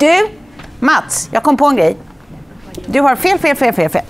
Du, Mats, jag kom på en grej. Du har fel, fel, fel, fel, fel.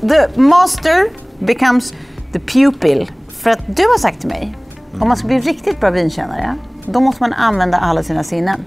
The master becomes the pupil. För att du har sagt till mig, om man ska bli riktigt bra vinkännare, då måste man använda alla sina sinnen.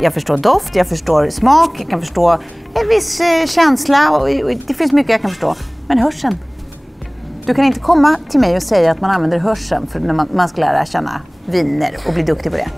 Jag förstår doft, jag förstår smak, jag kan förstå en viss eh, känsla och det finns mycket jag kan förstå. Men hörseln. Du kan inte komma till mig och säga att man använder hörseln för när man, man ska lära känna viner och bli duktig på det.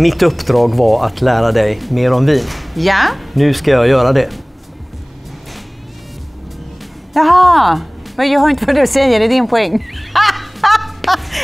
Mitt uppdrag var att lära dig mer om vin. Ja? Nu ska jag göra det. Jaha, men jag hör inte vad du säger, det är din poäng.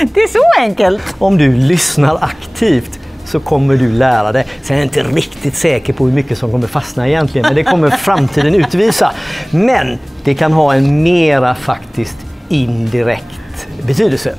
det är så enkelt. Om du lyssnar aktivt så kommer du lära dig. Sen är jag inte riktigt säker på hur mycket som kommer fastna egentligen, men det kommer framtiden utvisa. Men det kan ha en mera faktiskt indirekt betydelse.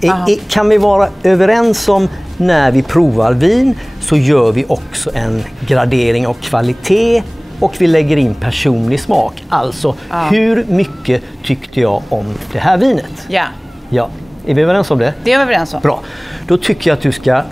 I, kan vi vara överens om när vi provar vin så gör vi också en gradering av kvalitet och vi lägger in personlig smak. Alltså, hur mycket tyckte jag om det här vinet? Ja, Ja, är vi överens om det? det är vi överens om. Bra. Då tycker jag att du ska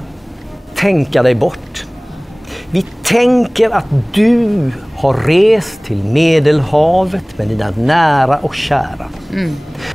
tänka dig bort. Vi tänker att du har rest till Medelhavet med dina nära och kära.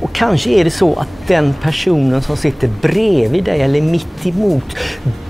Och kanske är det så att den personen som sitter bredvid dig eller mitt emot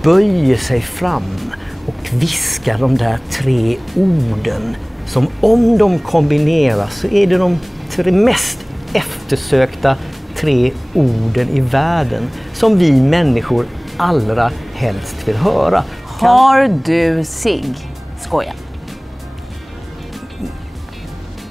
böjer sig fram och viskar de där tre orden som om de kombineras så är det de tre mest eftersökta tre orden i världen som vi människor allra helst vill höra. Har du sig? Skoja.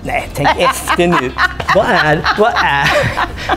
Nej, tänk efter nu. Vad är, vad är,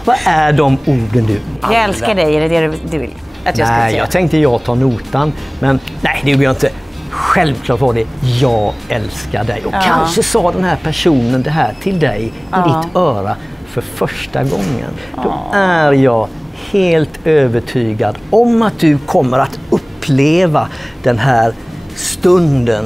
vad är de orden du Jag älskar dig, är det det du, vill att jag ska Nej, säga? jag tänkte jag tar notan. Men nej, det gjorde jag inte. Självklart var det jag älskar dig. Och kanske sa den här personen det här till dig i ditt öra för första gången. Då är jag helt övertygad om att du kommer att uppleva den här stunden,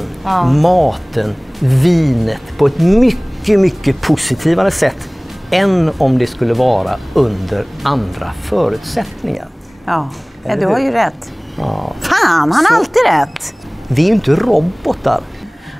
maten, vinet på ett mycket, mycket positivare sätt än om det skulle vara under andra förutsättningar. Ja, ja du har ju rätt. Ja. Fan, han har alltid rätt. Vi är ju inte robotar.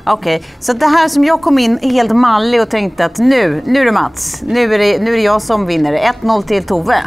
Okej, så det här som jag kom in helt mallig och tänkte att nu, nu är det Mats. Nu är det, nu är det jag som vinner. 1-0 till Tove.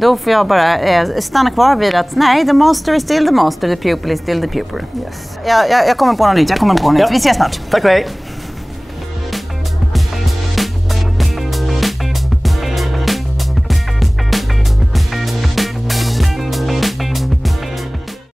Då får jag bara eh, stanna kvar vid att nej, the master is still the master, the pupil is still the pupil. Yes. Jag, jag, jag kommer på något nytt. Jag kommer på något nytt. Ja. Vi ses snart. Tack och hej!